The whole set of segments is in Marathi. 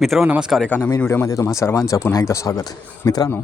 मित्रांनो नमस्कार. एका नवीन व्हिडिओमध्ये तुम्हा सर्वांचं पुन्हा एकदा स्वागत. मित्रांनो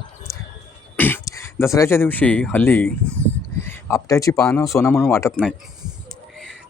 दसऱ्याच्या दिवशी हल्ली आपट्याची पानं सोनं म्हणून वाटत नाही.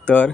तर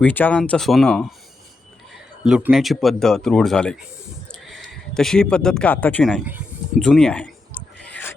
विचारांचं सोनं लुटण्याची पद्धत रूढ झाली. तशी ही पद्धत का आत्ताची नाही? जुनी आहे.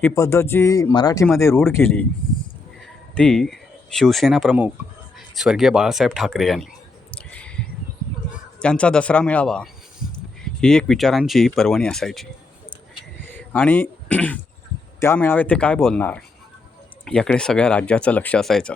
ही पद्धत जी मराठीमध्ये रूढ केली ती शिवसेना प्रमुख स्वर्गीय बाळासाहेब ठाकरे यांनी. त्यांचा दसरा मेळावा ही एक विचारांची पर्वणी असायची. आणि त्या मेळाव्यात ते काय बोलणार? याकडे सगळ्या राज्याचं लक्ष असायचं.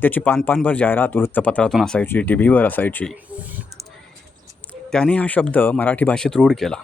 त्याची पानपानभर जाहिरात वृत्तपत्रातून असायची टी व्हीवर असायची. त्याने हा शब्द मराठी भाषेत रूढ केला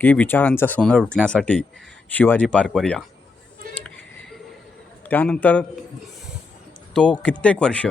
की विचारांचा सोनं लुटण्यासाठी शिवाजी पार्कवर या. त्यानंतर तो कित्येक वर्ष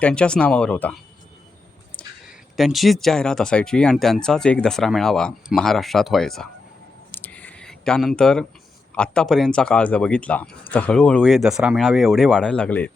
त्यांच्याच नावावर होता. त्यांचीच जाहिरात असायची आणि त्यांचाच एक दसरा मेळावा महाराष्ट्रात व्हायचा. त्यानंतर आत्तापर्यंतचा काळ जर बघितला तर हळूहळू हे दसरा मेळावे एवढे वाढायला लागलेत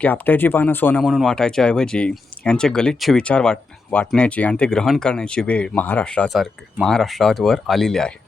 की आपट्याची पानं सोनं म्हणून वाटायच्या ऐवजी यांचे गलिच्छ विचार वाट वाटण्याची आणि ते ग्रहण करण्याची वेळ महाराष्ट्रासारख महाराष्ट्रावर आलेली आहे.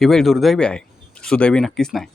ही वेळ दुर्दैवी आहे. सुदैवी नक्कीच नाही.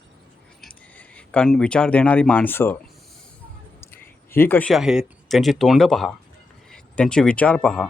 कारण विचार देणारी माणसं ही कशी आहेत त्यांची तोंड पहा. त्यांचे विचार पहा.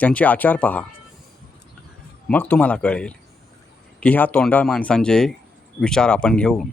त्यांचे आचार पहा. मग तुम्हाला कळेल की ह्या तोंडाळ माणसांचे विचार आपण घेऊन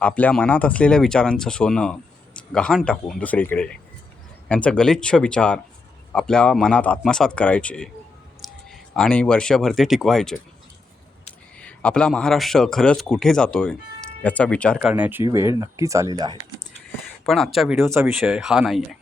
आपल्या मनात असलेल्या विचारांचं सोनं गहाण टाकून दुसरीकडे. यांचं गलिच्छ विचार आपल्या मनात आत्मसात करायचे आणि वर्षभर ते टिकवायचे. आपला महाराष्ट्र खरंच कुठे जातो आहे याचा विचार करण्याची वेळ नक्कीच आलेली आहे. पण आजच्या व्हिडिओचा विषय हा नाही आहे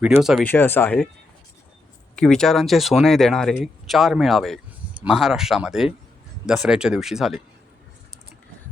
व्हिडिओचा विषय असा आहे की विचारांचे सोने देणारे चार मेळावे महाराष्ट्रामध्ये दसऱ्याच्या दिवशी झाले.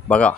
बघा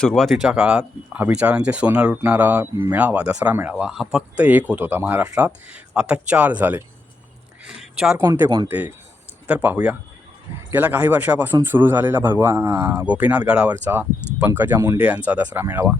सुरुवातीच्या काळात हा विचारांचे सोनं लुटणारा मेळावा दसरा मेळावा हा फक्त एक होत होता महाराष्ट्रात. आता चार झाले. चार कोणते कोणते? तर पाहूया. गेल्या काही वर्षापासून सुरू झालेला भगवा गोपीनाथ गडावरचा पंकजा मुंडे यांचा दसरा मेळावा.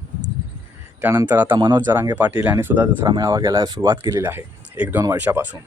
त्यानंतर आता मनोज जरांगे पाटील यांनी सुद्धा दसरा मेळावा घ्यायला सुरुवात केलेली आहे एक दोन वर्षापासून.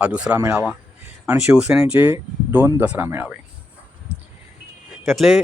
हा दुसरा मेळावा आणि शिवसेनेचे दोन दसरा मेळावे. त्यातले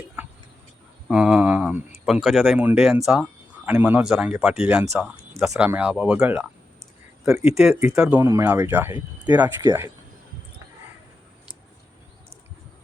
पंकजाताई मुंडे यांचा आणि मनोज जरांगे पाटील यांचा दसरा मेळावा वगळला. तर इथे इतर दोन मेळावे जे आहेत ते राजकीय आहेत.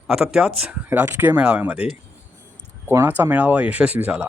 आता त्याच राजकीय मेळाव्यामध्ये कोणाचा मेळावा यशस्वी झाला?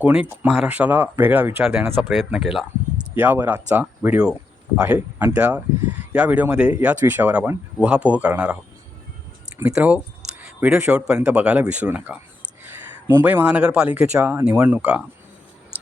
कोणी महाराष्ट्राला वेगळा विचार देण्याचा प्रयत्न केला यावर आजचा व्हिडिओ आहे. आणि त्या या व्हिडिओमध्ये याच विषयावर आपण वहापोह करणार आहोत. मित्र हो व्हिडिओ शेवटपर्यंत बघायला विसरू नका. मुंबई महानगरपालिकेच्या निवडणुका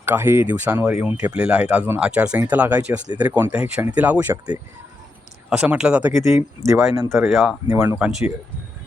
काही दिवसांवर येऊन ठेपलेल्या आहेत. अजून आचारसंहिता लागायची असली तरी कोणत्याही क्षणी ती लागू शकते. असं म्हटलं जातं की ती दिवाळीनंतर या निवडणुकांची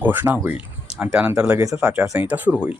घोषणा होईल आणि त्यानंतर लगेचच आचारसंहिता सुरू होईल.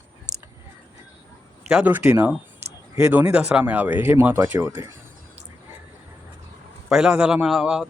त्या दृष्टीनं हे दोन्ही दसरा मेळावे हे महत्त्वाचे होते. पहिला झाला मेळावा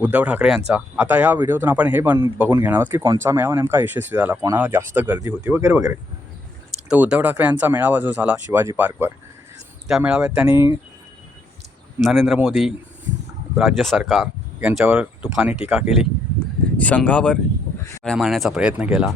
उद्धव ठाकरे यांचा. आता या व्हिडिओतून आपण हे पण बघून घेणार आहोत की कोणचा मेळावा नेमका यशस्वी झाला कोणाला जास्त गर्दी होती वगैरे वगैरे. तर उद्धव ठाकरे यांचा मेळावा जो झाला शिवाजी पार्कवर त्या मेळाव्यात त्यांनी नरेंद्र मोदी राज्य सरकार यांच्यावर तुफानी टीका केली. संघावर मारण्याचा प्रयत्न केला.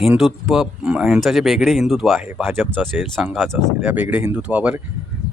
हिंदुत्व यांचं जे वेगळे हिंदुत्व आहे भाजपचं असेल संघाचं असेल या वेगळे हिंदुत्वावर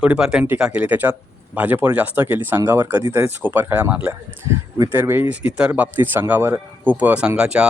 थोडीफार त्यांनी टीका केली. त्याच्यात भाजपवर जास्त केली. संघावर कधीतरीच कोपरखळ्या मारल्या. इतर वेळी इतर बाबतीत संघावर खूप संघाच्या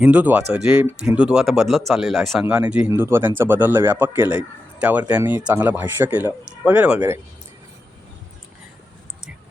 हिंदुत्वाचं जे हिंदुत्व आता बदलत चाललेलं आहे संघाने जे हिंदुत्व त्यांचं बदललं व्यापक केलं आहे त्यावर त्यांनी चांगलं भाष्य केलं वगैरे वगैरे.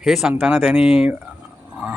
हे सांगताना त्यांनी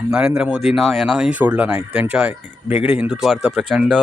नरेंद्र मोदींना यांनाही सोडलं नाही. त्यांच्या वेगळे हिंदुत्वार्थ प्रचंड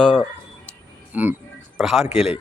प्रहार केले.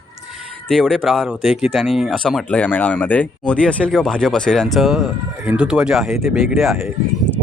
ते एवढे प्रहार होते की त्यांनी असं म्हटलं या मेळाव्यामध्ये मोदी असेल किंवा भाजप असेल यांचं हिंदुत्व जे आहे ते वेगळे आहे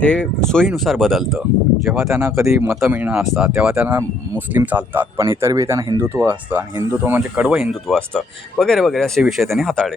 ते सोयीनुसार बदलतं. जेव्हा त्यांना कधी मतं मिळणार असतात तेव्हा त्यांना मुस्लिम चालतात पण इतर वेळी त्यांना हिंदुत्व असतं आणि हिंदुत्व म्हणजे कडवं हिंदुत्व असतं. वगैरे वगैरे असे विषय त्यांनी हाताळले.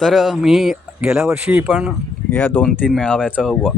तर मी गेल्या वर्षी पण या दोन तीन मेळाव्याचं व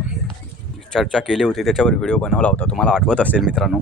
चर्चा केली होती त्याच्यावर व्हिडिओ बनवला होता तुम्हाला आठवत असेल मित्रांनो.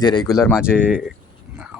जे रेग्युलर माझे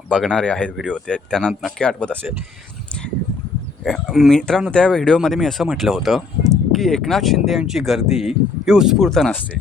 बघणारे आहेत व्हिडिओ ते त्यांना नक्की आठवत असेल. मित्रांनो त्या व्हिडिओमध्ये मी असं म्हटलं होतं की एकनाथ शिंदे यांची गर्दी ही उत्स्फूर्त नसते.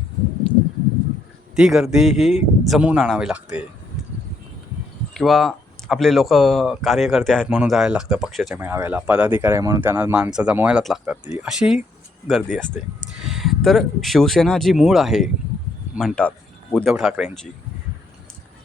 ती गर्दी ही जमवून आणावी लागते. किंवा आपले लोक कार्यकर्ते आहेत म्हणून जायला लागतं पक्षाच्या मेळाव्याला पदाधिकारी आहे म्हणून त्यांना माणसं जमवायलाच लागतात. ती अशी गर्दी असते. तर शिवसेना जी मूळ आहे म्हणतात उद्धव ठाकरेंची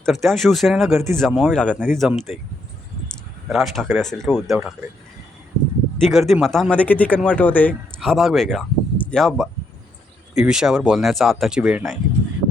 तर त्या शिवसेनेला गर्दी जमावी लागत नाही ती जमते. राज ठाकरे असेल किंवा उद्धव ठाकरे. ती गर्दी मतांमध्ये किती कन्वर्ट होते हा भाग वेगळा. या बा विषयावर बोलण्याचा आत्ताची वेळ नाही.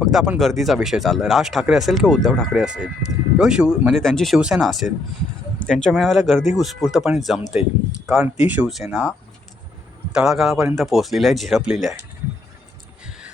फक्त आपण गर्दीचा विषय चालला. राज ठाकरे असेल किंवा उद्धव ठाकरे असेल किंवा शिव म्हणजे त्यांची शिवसेना असेल त्यांच्या मेळाव्याला गर्दी उत्स्फूर्तपणे जमते. कारण ती शिवसेना तळागाळापर्यंत पोहोचलेली आहे झिरपलेली आहे.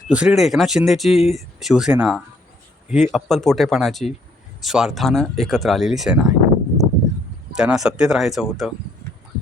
दुसरीकडे एकनाथ शिंदेची शिवसेना ही अप्पलपोटेपणाची स्वार्थानं एकत्र आलेली सेना आहे. त्यांना सत्तेत राहायचं होतं.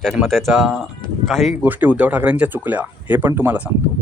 त्याने मग त्याचा काही गोष्टी उद्धव ठाकरेंच्या चुकल्या हे पण तुम्हाला सांगतो.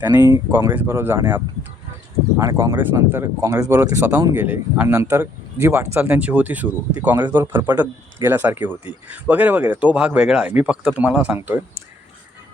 त्यांनी काँग्रेसबरोबर जाण्यात आणि काँग्रेसनंतर काँग्रेसबरोबर ते स्वतःहून गेले आणि नंतर जी वाटचाल त्यांची होती सुरू ती काँग्रेसबरोबर फरफटत गेल्यासारखी होती. वगैरे वगैरे तो भाग वेगळा आहे. मी फक्त तुम्हाला सांगतो आहे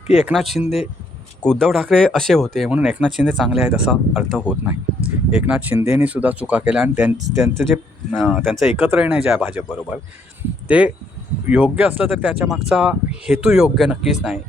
की एकनाथ शिंदे उद्धव ठाकरे असे होते म्हणून एकनाथ शिंदे चांगले आहेत असा अर्थ होत नाही. एकनाथ शिंदेनी सुद्धा चुका केल्या आणि त्यां त्यांचं जे त्यांचं एकत्र येणं जे आहे भाजपबरोबर ते योग्य असलं तर त्याच्या मागचा हेतू योग्य नक्कीच नाही.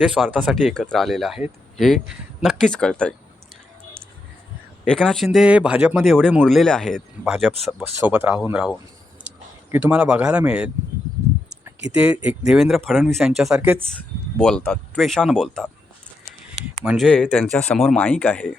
ते स्वार्थासाठी एकत्र आलेले आहेत हे नक्कीच कळतं आहे एकनाथ शिंदे हे भाजपमध्ये एवढे मुरलेले आहेत भाजप स सोबत राहून राहून की तुम्हाला बघायला मिळेल की ते एक देवेंद्र फडणवीस यांच्यासारखेच बोलतात त्वेषानं बोलतात. म्हणजे त्यांच्यासमोर माईक आहे.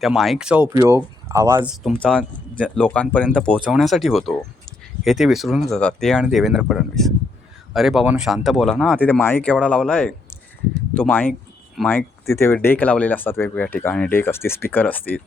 त्या माईकचा उपयोग आवाज तुमचा ज लोकांपर्यंत पोहोचवण्यासाठी होतो. हे ते विसरूनच जातात ते आणि देवेंद्र फडणवीस. अरे बाबांनो शांत बोला ना तिथे माईक एवढा लावला आहे तो माईक माईक तिथे डेक लावलेले असतात वेगवेगळ्या ठिकाणी डेक असतील स्पीकर असतील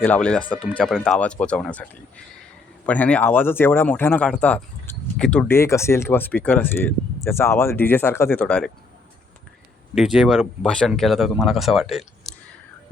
ते लावलेले असतात तुमच्यापर्यंत आवाज पोचवण्यासाठी पण ह्याने आवाजच एवढ्या मोठ्यानं काढतात की तो डेक असेल किंवा स्पीकर असेल त्याचा आवाज डी जेसारखाच येतो डायरेक्ट. डी जेवर भाषण केलं तर तुम्हाला कसं वाटेल?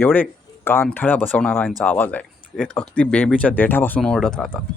एवढे कानठळ्या बसवणारा यांचा आवाज आहे. एक अगदी बेबीच्या देठापासून ओरडत राहतात.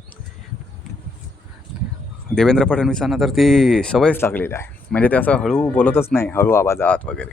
देवेंद्र फडणवीसांना तर ती सवयच लागलेली आहे. म्हणजे ते असं हळू बोलतच नाही हळू आवाजात वगैरे.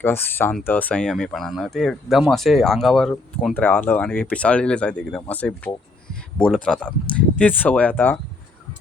किंवा शांत संयमीपणानं ते एकदम असे अंगावर कोणतरी आलं आणि हे पिसाळलेलेच आहेत एकदम असे बो बोलत राहतात. तीच सवय आता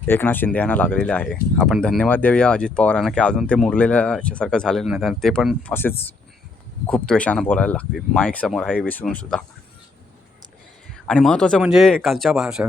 एकनाथ शिंदे यांना लागलेले आहे. आपण धन्यवाद देऊया अजित पवारांना की अजून ते मुरलेल्याच्यासारखं झालेलं नाही. आणि ते पण असेच खूप त्वेषानं बोलायला लागतील. माईक समोर आहे विसरून सुद्धा. आणि महत्त्वाचं म्हणजे कालच्या भाषा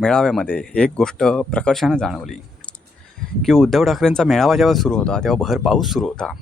मेळाव्यामध्ये एक गोष्ट प्रकर्षानं जाणवली की उद्धव ठाकरेंचा मेळावा जेव्हा सुरू होता तेव्हा भर पाऊस सुरू होता.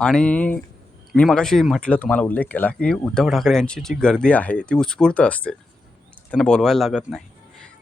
आणि मी मगाशी म्हटलं तुम्हाला उल्लेख केला की उद्धव ठाकरे यांची जी गर्दी आहे ती उत्स्फूर्त असते. त्यांना बोलवायला लागत नाही.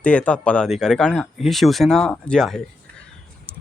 ते येतात पदाधिकारी. कारण ही शिवसेना जी आहे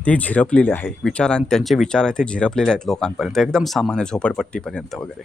ती झिरपलेली आहे. विचारां त्यांचे विचार आहेत ते झिरपलेले आहेत लोकांपर्यंत. एकदम सामान्य झोपडपट्टीपर्यंत वगैरे.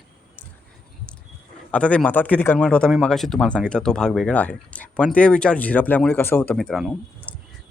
आता ते मतात किती कन्वर्ट होता मी मगाशी तुम्हाला सांगितलं तो भाग वेगळा आहे. पण ते विचार झिरपल्यामुळे कसं होतं मित्रांनो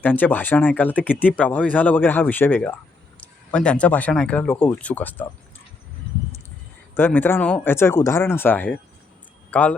त्यांचे भाषण ऐकायला ते किती प्रभावी झालं वगैरे हा विषय वेगळा. पण त्यांचं भाषण ऐकायला लोक उत्सुक असतात. तर मित्रांनो याचं एक उदाहरण असं आहे. काल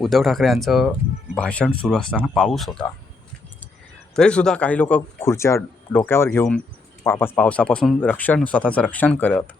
उद्धव ठाकरे यांचं भाषण सुरू असताना पाऊस होता. तरीसुद्धा काही लोक खुर्च्या डोक्यावर घेऊन पापास पावसापासून रक्षण स्वतःचं रक्षण करत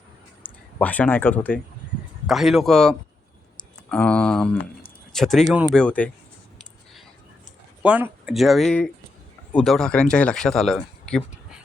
भाषण ऐकत होते. काही लोक छत्री घेऊन उभे होते. पण ज्यावेळी उद्धव ठाकरेंच्या हे लक्षात आलं की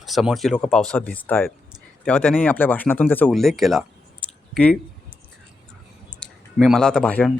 समोरची लोकं पावसात भिजत आहेत तेव्हा त्यांनी आपल्या भाषणातून त्याचा उल्लेख केला की मी मला आता भाषण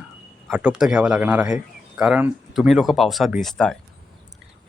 आटोपतं घ्यावं लागणार आहे कारण तुम्ही लोक पावसात भिजताय.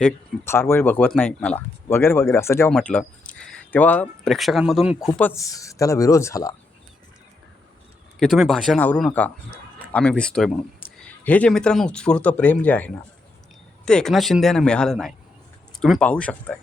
हे फार वेळ बघवत नाही मला. वगैरे वगैरे असं जेव्हा म्हटलं तेव्हा प्रेक्षकांमधून खूपच त्याला विरोध झाला. की तुम्ही भाषण आवरू नका आम्ही भिजतोय म्हणून. हे जे मित्रांनो उत्स्फूर्त प्रेम जे आहे ना ते एकनाथ शिंदे यांना मिळालं नाही. तुम्ही पाहू शकताय.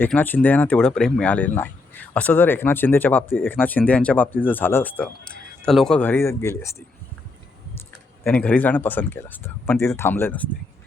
एकनाथ शिंदे यांना तेवढं प्रेम मिळालेलं नाही. असं जर एकनाथ शिंदेच्या बाबतीत एकनाथ शिंदे यांच्या बाबतीत जर झालं असतं तर लोक घरी गेली असती. त्यांनी घरी जाणं पसंत केलं असतं पण तिथे थांबले नसते.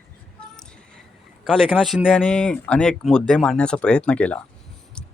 काल एकनाथ शिंदे यांनी अनेक मुद्दे मांडण्याचा प्रयत्न केला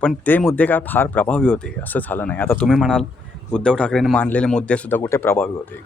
पण ते मुद्दे काय फार प्रभावी होते असं झालं नाही. आता तुम्ही म्हणाल उद्धव ठाकरेंनी मांडलेले मुद्देसुद्धा कुठे प्रभावी होते?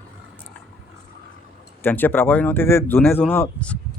त्यांचे प्रभावी नव्हते ते जुने जुनं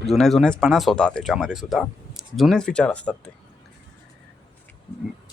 जुने जुनेचपणाच होता त्याच्यामध्ये सुद्धा. जुनेच विचार असतात ते.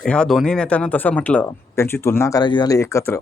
ह्या दोन्ही नेत्यांना तसं म्हटलं त्यांची तुलना करायची झाली एकत्र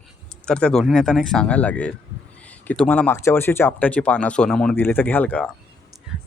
तर त्या दोन्ही नेत्यांना एक सांगायला लागेल की तुम्हाला मागच्या वर्षीच्या आपट्याची पानं सोनं म्हणून दिली तर घ्याल का?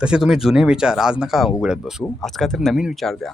तसे तुम्ही जुने विचार आज नका उघडत बसू. आज काय तर नवीन विचार द्या.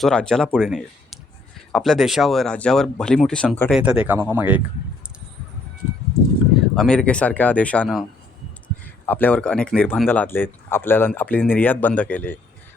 जो राज्याला पुढे नेईल. आपल्या देशावर राज्यावर भली मोठी संकटं येतात एकामागोमाग एक. अमेरिकेसारख्या देशानं आपल्यावर अनेक निर्बंध लादलेत. आपल्याला आपली निर्यात बंद केले.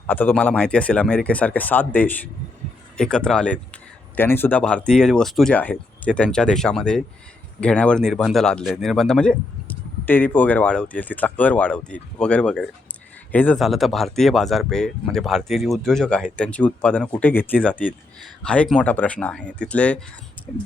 आता तुम्हाला माहिती असेल अमेरिकेसारखे सात देश एकत्र आलेत. त्यांनीसुद्धा भारतीय वस्तू ज्या आहेत ते त्यांच्या देशामध्ये घेण्यावर निर्बंध लादले निर्बंध म्हणजे टेरिफ वगैरे वाढवतील तिथला कर वाढवतील वगैरे वगैरे. हे जर झालं तर भारतीय बाजारपेठ म्हणजे भारतीय जे उद्योजक आहेत त्यांची उत्पादनं कुठे घेतली जातील? हा एक मोठा प्रश्न आहे. तिथले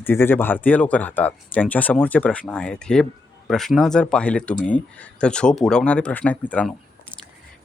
तिथे जे भारतीय लोक राहतात त्यांच्यासमोरचे प्रश्न आहेत. हे प्रश्न जर पाहिले तुम्ही तर झोप उडवणारे प्रश्न आहेत मित्रांनो.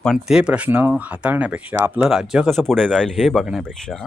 पण ते प्रश्न हाताळण्यापेक्षा आपलं राज्य कसं पुढे जाईल हे बघण्यापेक्षा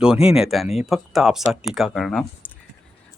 दोन्ही नेत्यांनी फक्त आपसात टीका करणं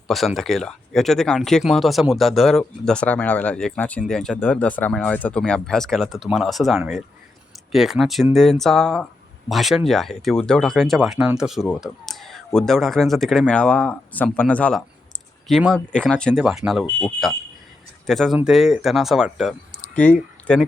पसंत केलं. याच्यात एक आणखी एक महत्त्वाचा मुद्दा दर दसरा मेळाव्याला. एकनाथ शिंदे यांच्या दर दसरा मेळाव्याचा तुम्ही अभ्यास केला तर तुम्हाला असं जाणवेल की एकनाथ शिंदेंचा भाषण जे आहे ते उद्धव ठाकरेंच्या भाषणानंतर सुरू होतं. उद्धव ठाकरेंचा तिकडे मेळावा संपन्न झाला की मग एकनाथ शिंदे भाषणाला उ- उठतात. त्याच्यातून ते त्यांना असं वाटतं की त्यांनी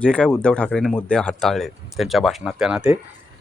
जे काय उद्धव ठाकरेंनी मुद्दे हाताळले त्यांच्या भाषणात त्यांना ते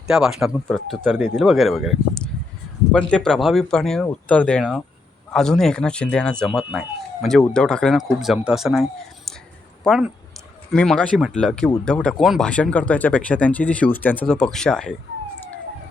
त्या भाषणातून प्रत्युत्तर देतील वगैरे वगैरे. पण ते प्रभावीपणे उत्तर देणं अजूनही एकनाथ शिंदे यांना जमत नाही. म्हणजे उद्धव ठाकरेंना खूप जमतं असं नाही. पण मी मगाशी म्हटलं की उद्धव ठाकरे कोण भाषण करतो याच्यापेक्षा त्यांची जी शिव त्यांचा जो पक्ष आहे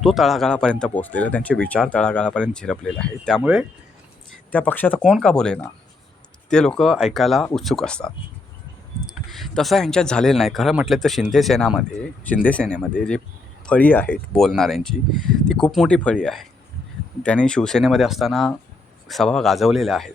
तो तळागाळापर्यंत पोचलेला त्यांचे विचार तळागाळापर्यंत झिरपलेले आहे त्यामुळे त्या पक्षात कोण का बोले ना ते लोक ऐकायला उत्सुक असतात. तसं यांच्यात झालेलं नाही. खरं म्हटलं तर शिंदे सेनामध्ये शिंदे सेनेमध्ये फळी आहेत बोलणाऱ्यांची ती खूप मोठी फळी आहे. त्यांनी शिवसेनेमध्ये असताना सभा गाजवलेल्या आहेत.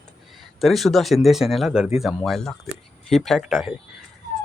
तरीसुद्धा शिंदे सेनेला गर्दी जमवायला लागते. ही फॅक्ट आहे.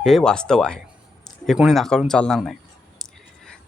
हे वास्तव आहे. हे कोणी नाकारून चालणार नाही.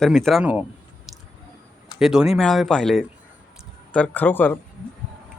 तर मित्रांनो हे दोन्ही मेळावे पाहिले तर खरोखर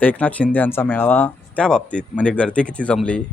एकनाथ शिंदे यांचा मेळावा त्या बाबतीत म्हणजे गर्दी किती जमली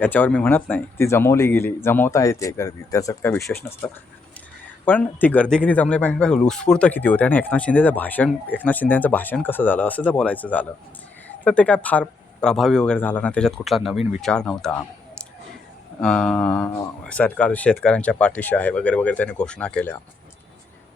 याच्यावर मी म्हणत नाही. ती जमवली गेली जमवता येते गर्दी त्याचं काय विशेष नसतं. पण ती गर्दी किती जमली पाहिजे उत्स्फूर्त किती होते आणि एकनाथ शिंदेचं भाषण एकनाथ शिंदेचं भाषण कसं झालं असं जर बोलायचं झालं तर ते काय फार प्रभावी वगैरे झालं ना त्याच्यात कुठला नवीन विचार नव्हता. सरकार शेतकऱ्यांच्या पाठीशी आहे वगैरे वगैरे त्यांनी घोषणा केल्या.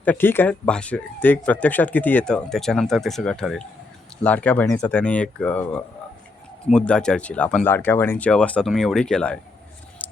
तर ठीक आहे भाष ते प्रत्यक्षात किती येतं त्याच्यानंतर ते सगळं ठरेल. लाडक्या बहिणीचा त्यांनी एक मुद्दा चर्चेला. आपण लाडक्या बहिणींची अवस्था तुम्ही एवढी केला आहे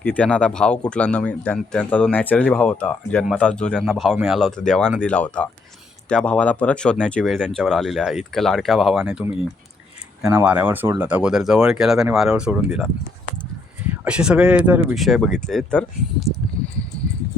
की त्यांना आता भाव कुठला नवीन त्यां त्यांचा जो नॅचरली भाव होता जन्मताच जो ज्यांना भाव मिळाला होता देवानं दिला होता त्या भावाला परत शोधण्याची वेळ त्यांच्यावर आलेली आहे. इतक्या लाडक्या भावाने तुम्ही त्यांना वाऱ्यावर सोडलं. अगोदर जवळ केला त्यांनी वाऱ्यावर सोडून दिला. असे सगळे जर विषय बघितले तर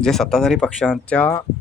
जे सत्ताधारी पक्षांच्या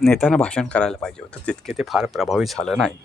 नेत्यांना भाषण करायला पाहिजे होतं तितके ते फार प्रभावी झालं नाही.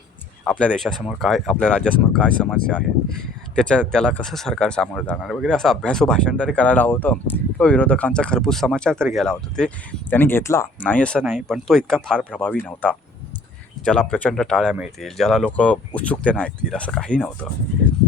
आपल्या देशासमोर काय आपल्या राज्यासमोर काय समस्या आहेत त्याच्या त्याला कसं सरकार सामोरं जाणार? वगैरे असं अभ्यासू भाषण तरी करायला होतं. किंवा विरोधकांचा खरपूस समाचार तरी घ्यायला होतं. ते त्यांनी घेतला. नाही असं नाही पण तो इतका फार प्रभावी नव्हता. ज्याला प्रचंड टाळ्या मिळतील ज्याला लोक उत्सुकतेनं ऐकतील असं काही नव्हतं.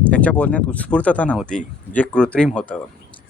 त्यांच्या बोलण्यात उत्स्फूर्तता नव्हती. जे कृत्रिम होतं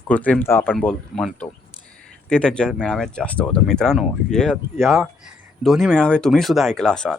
कृत्रिमता आपण बोल म्हणतो ते त्यांच्या मेळाव्यात जास्त होतं. मित्रांनो हे या दोन्ही मेळावे तुम्हीसुद्धा ऐकला असाल.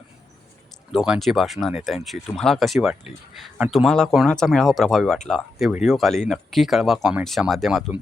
दोघांची भाषणं नेत्यांची तुम्हाला कशी वाटली? आणि तुम्हाला कोणाचा मेळावा प्रभावी वाटला? ते व्हिडिओ खाली नक्की कळवा कॉमेंट्सच्या माध्यमातून.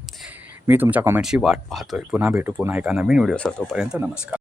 मी तुमच्या कॉमेंटची वाट पाहतोय. पुन्हा भेटू पुन्हा एका नवीन व्हिडिओसह. तोपर्यंत नमस्कार.